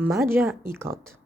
Madzia i kot.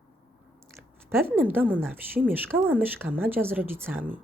W pewnym domu na wsi mieszkała myszka Madzia z rodzicami.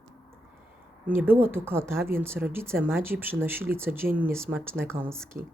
Nie było tu kota, więc rodzice Madzi przynosili codziennie smaczne kąski.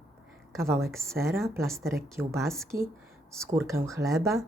Kawałek sera, plasterek kiełbaski, skórkę chleba.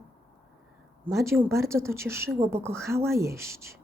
Madzię bardzo to cieszyło, bo kochała jeść.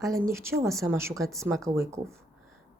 Ale nie chciała sama szukać smakołyków.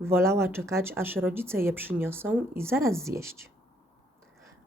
Wolała czekać, aż rodzice je przyniosą i zaraz zjeść.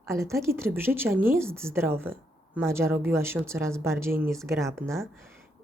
Ale taki tryb życia nie jest zdrowy. Madzia robiła się coraz bardziej niezgrabna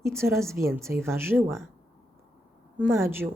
i coraz więcej ważyła. Madziu,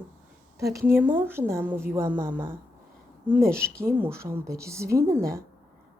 tak nie można, mówiła mama. Myszki muszą być zwinne.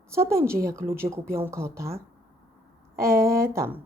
Co będzie, jak ludzie kupią kota? E, tam.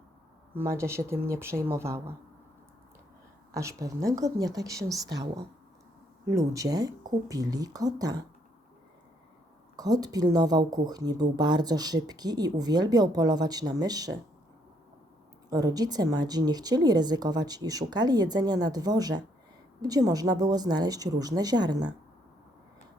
Madzia się tym nie przejmowała. Aż pewnego dnia tak się stało. Ludzie kupili kota. Kot pilnował kuchni, był bardzo szybki i uwielbiał polować na myszy. Rodzice Madzi nie chcieli ryzykować i szukali jedzenia na dworze, gdzie można było znaleźć różne ziarna.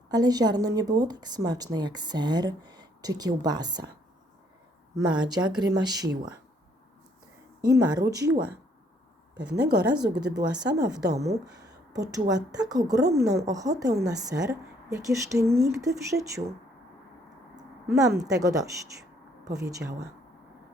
Ale ziarno nie było tak smaczne jak ser czy kiełbasa. Madzia grymasiła i marudziła. Pewnego razu, gdy była sama w domu, poczuła tak ogromną ochotę na ser, jak jeszcze nigdy w życiu. Mam tego dość, powiedziała.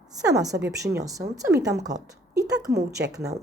Sama sobie przyniosę, co mi tam kot, i tak mu ucieknę.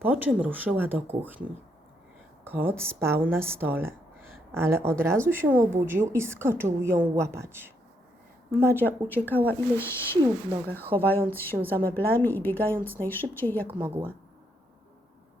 Po czym ruszyła do kuchni. Kot spał na stole, ale od razu się obudził i skoczył ją łapać. Madzia uciekała ile sił w nogach, chowając się za meblami i biegając najszybciej jak mogła.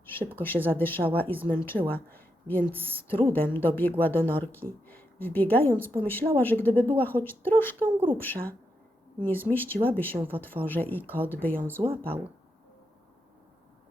Szybko się zadyszała i zmęczyła, więc z trudem dobiegła do norki. Wbiegając, pomyślała, że gdyby była choć troszkę grubsza, nie zmieściłaby się w otworze i kot by ją złapał.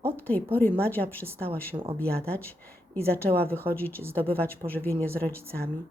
Od tej pory Madzia przestała się objadać i zaczęła wychodzić zdobywać pożywienie z rodzicami.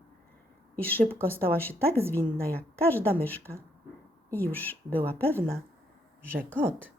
I szybko stała się tak zwinna jak każda myszka. I już była pewna, że kot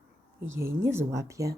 jej nie złapie.